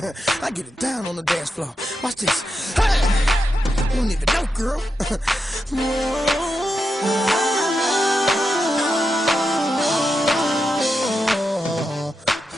I get it down on the dance floor. Watch this. Hey! You don't even know, girl.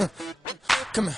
Come here.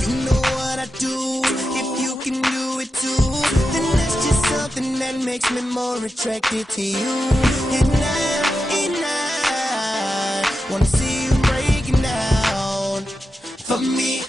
You know what I do. If you can do it too, then that's just something that makes me more attracted to you. And I, and I wanna see you breaking down for me.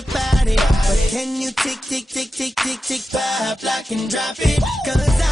Your body. But can you tick, tick, tick, tick, tick, tick, pop, lock and drop it? Cause I,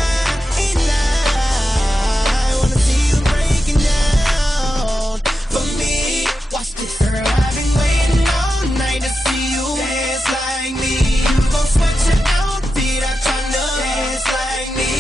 and I wanna see you breaking down for me. Watch this. Girl, I've been waiting all night to see you dance like me. You gon' sweat your outfit out tryna dance like me.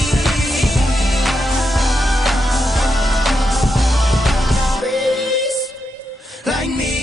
Like me.